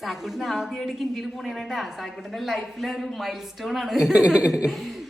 സാക്കുട്ടിന് ആദ്യമായിട്ട് കിൻഡിൽ പോണേട്ടാ സാക്കുട്ടിന്റെ ലൈഫിലെ ഒരു മൈൽ സ്റ്റോൺ ആണ്.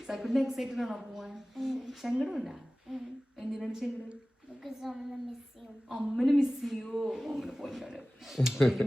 സാക്കുട്ടിന് എക്സൈറ്റഡ് ആണോ പോവാൻ? സങ്കടമുണ്ടാ എന്തിനാണ് you. അമ്മന് മിസ് ചെയ്യോ? അമ്മന് പോയിട്ടാണ്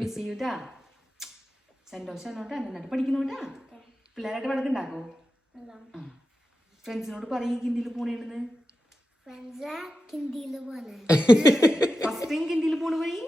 മിസ് ചെയ്യൂട്ടാ സന്തോഷാണോട്ടാ നന്നായിട്ട് പഠിക്കണോട്ടാ പിള്ളേരായിട്ട് വഴക്കുണ്ടാക്കോ. ഫ്രണ്ട്സിനോട് പറയും കിൻഡിയിൽ പോണേണ്ടെന്ന്. ഫസ്റ്റ് ടൈം കിൻഡിയിൽ പോണ വഴി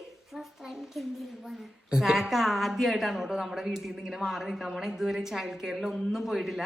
സാക്ക് ആദ്യമായിട്ടാണ് കേട്ടോ നമ്മുടെ വീട്ടിൽ നിന്ന് ഇങ്ങനെ മാറി നിൽക്കാൻ പോണേ. ഇതുവരെ ചൈൽഡ് കെയറിൽ ഒന്നും പോയിട്ടില്ല.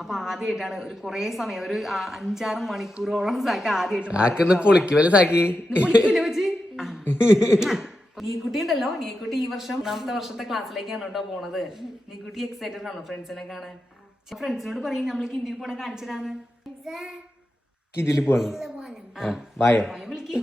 അപ്പൊ ആദ്യമായിട്ടാണ് ഒരു കുറെ സമയം ഒരു അഞ്ചാറ് മണിക്കൂറോളം സാക്ക് ആദ്യമായിട്ട് നീക്കുട്ടി ഉണ്ടല്ലോ. നീക്കുട്ടി ഈ വർഷം ഒന്നാമത്തെ വർഷത്തെ ക്ലാസ്സിലേക്കാണ് കേട്ടോ പോണത്. നീക്കുട്ടി എക്സൈറ്റഡ് ആണോ ഫ്രണ്ട്സിനെ കാണാൻ? ഫ്രണ്ട്സിനോട് പറയും നമ്മൾ ഇന്ത്യയിൽ പോണ കാണിച്ചതാണ് one. ആ വായോ. വായോ വിളിക്ക്.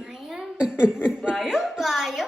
വായോ.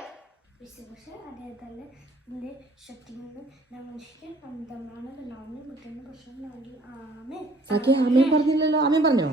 അതേപോലെ ഇതിന്റെ ശക്തികളും മനുഷ്യൻ അന്തമാണ് എല്ലാവരും പ്രശ്നം നൽകി ആമേ സാക്കി ആമയും പറഞ്ഞില്ലല്ലോ. ആമേ പറഞ്ഞോ?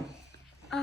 ആ.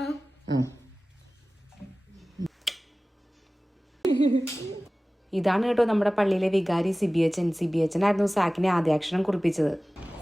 ഇതാണ് കേട്ടോ നമ്മുടെ പള്ളിയിലെ വികാരി C B H N. C B H ആയിരുന്നു സാക്കിനെ ആദ്യാക്ഷരം കുറിപ്പിച്ചത്.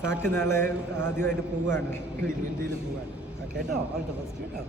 സാക്ക് നാളെ ആദ്യമായിട്ട് പോവാണ് ഇന്ത്യയിൽ പോവാണ് കേട്ടോ? ഓൾ ദ ബെസ്റ്റ് കേട്ടോ.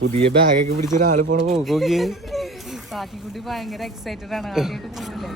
പുതിയ ബാഗൊക്കെ പിടിച്ച ഒരാൾ പോണ പോക്കോക്കി സാക്കിക്കുട്ടി ഭയങ്കര എക്സൈറ്റഡ് ആണ്. ആദ്യമായിട്ട് പോകുന്നില്ലേ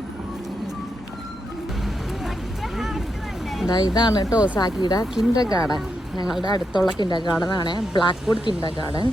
ഇതാണ് കേട്ടോ സാക്കിയുടെ കിൻഡർ ഗാർഡൻ. ഞങ്ങളുടെ അടുത്തുള്ള കിൻഡർ ഗാർഡൻ ആണ്. Blackwood kindergarten.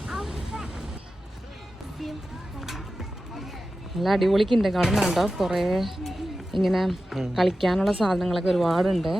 നല്ല അടിപൊളി കിൻഡർ ഗാർഡൻ ആണ് കേട്ടോ കുറേ ഇങ്ങനെ കളിക്കാനുള്ള സാധനങ്ങളൊക്കെ ഒരുപാടുണ്ട്.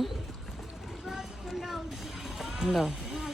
ഉണ്ടോ?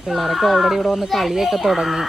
പിള്ളേരൊക്കെ ഓൾറെഡി ഇവിടെ വന്ന് കളിയൊക്കെ തുടങ്ങി.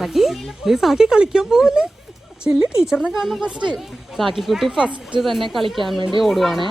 സാക്കി നീ സാക്കി കളിക്കാൻ പോവില്ലേ ചെല്ലി ടീച്ചറിനെ കാണണം ഫസ്റ്റ് സാക്കിക്കുട്ടി ഫസ്റ്റ് തന്നെ കളിക്കാൻ വേണ്ടി ഓടുവാണ്.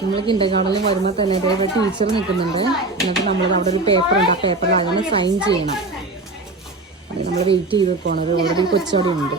നമ്മൾ കിൻഡർ ഗാർഡനിൽ വരുമ്പോൾ തന്നെ ഇതേ ടീച്ചർ നിൽക്കുന്നുണ്ട്. എന്നിട്ട് നമ്മൾ അവിടെ ഒരു പേപ്പർ ഉണ്ട്. ആ പേപ്പറിൽ അങ്ങനെ സൈൻ ചെയ്യണം. നമ്മൾ വെയിറ്റ് ചെയ്ത് പോണത് ഓൾറെഡി കൊച്ചവിടെ ഉണ്ട്.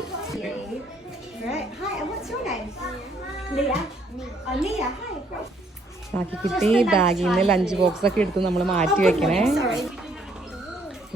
സാക്കിക്കുട്ടി ബാഗിൽ നിന്ന് ലഞ്ച് ബോക്സ് ഒക്കെ എടുത്ത് നമ്മൾ മാറ്റി വെക്കണേ.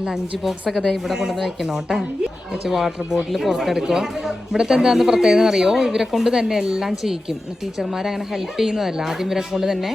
ലഞ്ച് ബോക്സ് ഒക്കെ ഇവിടെ കൊണ്ടുവന്ന് വെക്കണം കേട്ടോ വെച്ച് വാട്ടർ ബോട്ടിൽ പുറത്തെടുക്കുക. ഇവിടുത്തെ എന്താണെന്ന് പ്രത്യേകത അറിയോ? ഇവരെ കൊണ്ട് തന്നെ എല്ലാം ചെയ്യിക്കും. ടീച്ചർമാർ അങ്ങനെ ഹെൽപ്പ് ചെയ്യുന്നതല്ല. ആദ്യം ഇവരെ കൊണ്ട് തന്നെ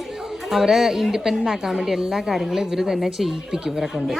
അവരെ ഇൻഡിപെൻഡന്റ് ആക്കാൻ വേണ്ടി എല്ലാ കാര്യങ്ങളും ഇവർ തന്നെ ചെയ്യിപ്പിക്കും ഇവരെ കൊണ്ട്.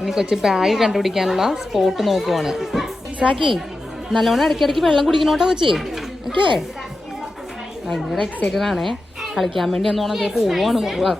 ഇനി കൊച്ചു ബാഗ് കണ്ടുപിടിക്കാനുള്ള സ്പോട്ട് നോക്കുവാണ്. സാക്കി നല്ലോണം ഇടയ്ക്കിടയ്ക്ക് വെള്ളം കുടിക്കണോട്ടോ കൊച്ചി? ഓക്കേ. ഭയങ്കര എക്സൈറ്റഡ് ആണേ. കളിക്കാൻ വേണ്ടി ഒന്നോണം പോവാണ് പോവാണ്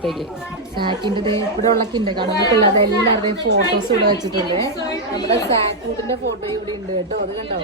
സാക്കിന്റെ ഇവിടെ ഉള്ള കിൻഡർ കാണുമ്പോൾ പിള്ളേരുടെ എല്ലാവരുടെയും ഫോട്ടോസ് ഇവിടെ വെച്ചിട്ടുണ്ട്. നമ്മുടെ സാക്കൂട്ടിന്റെ ഫോട്ടോ ഇവിടെ ഉണ്ട് കേട്ടോ. അത് കണ്ടോ?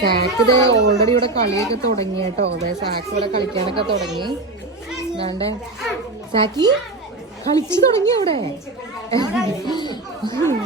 സാക്ക് ഇത് ഓൾറെഡി ഇവിടെ കളിയൊക്കെ തുടങ്ങി കേട്ടോ. അതെ സാക്ക് ഇവിടെ കളിക്കാനൊക്കെ തുടങ്ങി. ഞാണ്ട് സാക്കി കളിച്ചു തുടങ്ങി അവിടെ.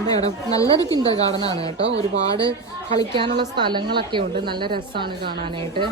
ഇവിടെ നല്ലൊരു കിൻഡർ ഗാർഡനാണ് കേട്ടോ. ഒരുപാട് കളിക്കാനുള്ള സ്ഥലങ്ങളൊക്കെ ഉണ്ട്. നല്ല രസമാണ് കാണാനായിട്ട്.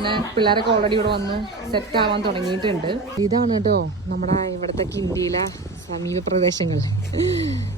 പിന്നെ പിള്ളേരൊക്കെ ഓൾറെഡി ഇവിടെ വന്ന്. സെറ്റ് ആവാൻ തുടങ്ങിയിട്ടുണ്ട്. ഇതാണ് കേട്ടോ നമ്മുടെ ഇവിടുത്തെ കിൻഡിയിലെ സമീപ പ്രദേശങ്ങൾ.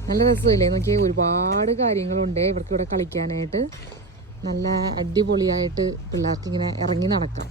നല്ല രസമില്ലേ? നോക്കിയാൽ ഒരുപാട് കാര്യങ്ങളുണ്ട് ഇവർക്ക് ഇവിടെ കളിക്കാനായിട്ട്. നല്ല അടിപൊളിയായിട്ട് പിള്ളേർക്ക് ഇങ്ങനെ ഇറങ്ങി നടക്കാം.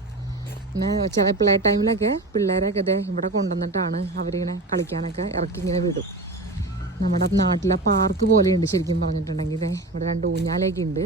പിന്നെ ചില പിള്ളേർ ടൈമിലൊക്കെ പിള്ളേരൊക്കെ ഇതേ ഇവിടെ കൊണ്ടുവന്നിട്ടാണ് അവരിങ്ങനെ കളിക്കാനൊക്കെ ഇറക്കി ഇങ്ങനെ വിടും. നമ്മുടെ നാട്ടിലെ പാർക്ക് പോലെയുണ്ട് ശരിക്കും പറഞ്ഞിട്ടുണ്ടെങ്കിൽ ദേ. ഇവിടെ രണ്ട് ഊഞ്ഞാലൊക്കെ ഉണ്ട്.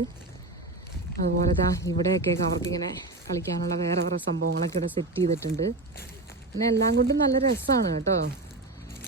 അതുപോലെ ദാ ഇവിടെയൊക്കെ അവർക്കിങ്ങനെ കളിക്കാനുള്ള വേറെ വേറെ സംഭവങ്ങളൊക്കെ ഇവിടെ സെറ്റ് ചെയ്തിട്ടുണ്ട്. പിന്നെ എല്ലാം കൊണ്ടും നല്ല രസമാണ് കേട്ടോ.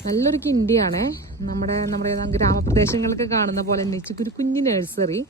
നല്ലൊരു കിണ്ടിയാണേ. നമ്മുടെ നമ്മുടെ ഗ്രാമപ്രദേശങ്ങളൊക്കെ കാണുന്ന പോലെ തന്നെ ഒരു കുഞ്ഞു നഴ്സറി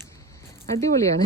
അടിപൊളിയാണ്.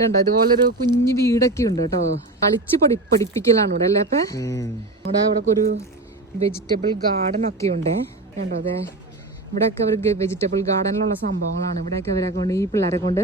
രണ്ടോ ഇതുപോലൊരു കുഞ്ഞു വീടൊക്കെ ഉണ്ട് കേട്ടോ. കളിച്ച് പഠി പഠിപ്പിക്കലാണ് ഇവിടെ അല്ലേ അപ്പേ? നമ്മുടെ ഇവിടെ ഒരു വെജിറ്റബിൾ ഗാർഡൻ ഒക്കെ ഉണ്ട്. കണ്ടോ? അതെ ഇവിടെയൊക്കെ അവർ വെജിറ്റബിൾ ഗാർഡനിലുള്ള സംഭവങ്ങളാണ്. ഇവിടെയൊക്കെ അവരെ കൊണ്ട് ഈ പിള്ളേരെ കൊണ്ട്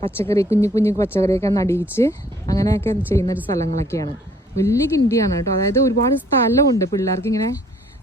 പച്ചക്കറി കുഞ്ഞു കുഞ്ഞു പച്ചക്കറിയൊക്കെ നടിയിച്ച് അങ്ങനെയൊക്കെ ചെയ്യുന്ന ഒരു സ്ഥലങ്ങളൊക്കെയാണ്. വലിയ കിണ്ടിയാണ് കേട്ടോ. അതായത് ഒരുപാട് സ്ഥലമുണ്ട് പിള്ളേർക്ക് ഇങ്ങനെ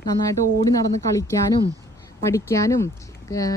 നന്നായിട്ട് ഓടി നടന്ന് കളിക്കാനും പഠിക്കാനും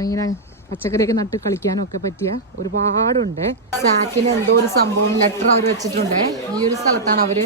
ഇങ്ങനെ പച്ചക്കറിയൊക്കെ നട്ട് കളിക്കാനും ഒക്കെ പറ്റിയ ഒരുപാടുണ്ട്. സാക്കിന് എന്തോ ഒരു സംഭവം ലെറ്റർ അവർ വെച്ചിട്ടുണ്ട്. ഈ ഒരു സ്ഥലത്താണ് അവർ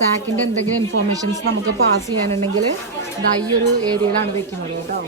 സാക്കിന്റെ എന്തെങ്കിലും ഇൻഫോർമേഷൻസ് നമുക്ക് പാസ് ചെയ്യാനുണ്ടെങ്കിൽ ഈ ഒരു ഏരിയയിലാണ് വെക്കുന്നത് കേട്ടോ.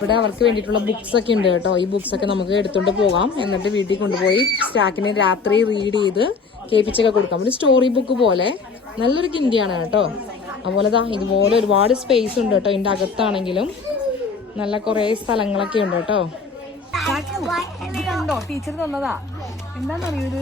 ഇവിടെ അവർക്ക് വേണ്ടിയിട്ടുള്ള ബുക്സ് ഒക്കെ ഉണ്ട് കേട്ടോ. ഈ ബുക്സ് ഒക്കെ നമുക്ക് എടുത്തുകൊണ്ട് പോകാം. എന്നിട്ട് വീട്ടിൽ കൊണ്ടുപോയി സ്റ്റാക്കിന് രാത്രി റീഡ് ചെയ്ത് കേൾപ്പിച്ചൊക്കെ കൊടുക്കാം. ഒരു സ്റ്റോറി ബുക്ക് പോലെ. നല്ലൊരു കിണ്ടിയാണ് കേട്ടോ. അതുപോലെ ദാ ഇതുപോലെ ഒരുപാട് സ്പേസ് ഉണ്ട് കേട്ടോ. ഇതിന്റെ അകത്താണെങ്കിലും നല്ല കുറേ സ്ഥലങ്ങളൊക്കെ ഉണ്ട് കേട്ടോ. ടീച്ചർ തന്നതാ എന്താണെന്നറിയോ ഇത്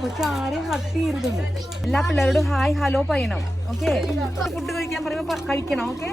കൊച്ചു ആരെയും ഹട്ട് ചെയ്യരുതുണ്ട്. എല്ലാ പിള്ളേരോടും ഹായ് ഹലോ പറയണം ഓക്കെ ഫുഡ് കഴിക്കാൻ പറയുമ്പോ കഴിക്കണം ഓക്കെ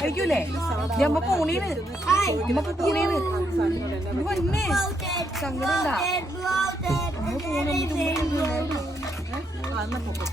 കഴിക്കൂലേ? ഞമ്മ പൂണീന് ഞമ്മക്ക് പൂണീന് വന്നേ. സങ്കടം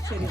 ശരി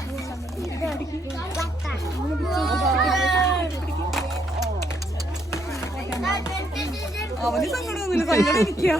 അവന് സങ്കടമൊന്നുമില്ല സങ്കടം ഇരിക്കുക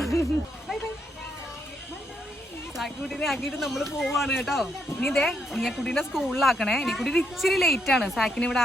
സാക്കിക്കുട്ടീനെ ആക്കിയിട്ട് നമ്മൾ പോവാണ് കേട്ടോ. ഇനി ഇതേ നീ കുട്ടീനെ സ്കൂളിലാക്കണേ. നീ കുട്ടി ഇച്ചിരി ലേറ്റ് ആണ്. സാക്കിനെ ഇവിടെ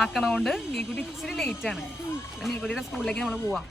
ആക്കണോണ്ട് നീ കുട്ടി ഇച്ചിരി ലേറ്റ് ആണ്. നീ കുട്ടീനെ സ്കൂളിലേക്ക് നമ്മൾ പോവാം.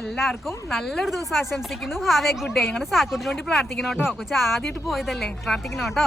എല്ലാവർക്കും നല്ലൊരു ദിവസം ആശംസിക്കുന്നു. ഹാവ് എ ഗുഡ് ഡേ ഞങ്ങളുടെ സാക്കുട്ടിന് വേണ്ടി പ്രാർത്ഥിക്കണം കേട്ടോ. കൊച്ചു ആദ്യമായിട്ട് പോയതല്ലേ? പ്രാർത്ഥിക്കണം കേട്ടോ.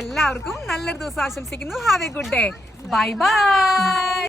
എല്ലാവർക്കും നല്ലൊരു ദിവസം ആശംസിക്കുന്നു. Have a good day bye bye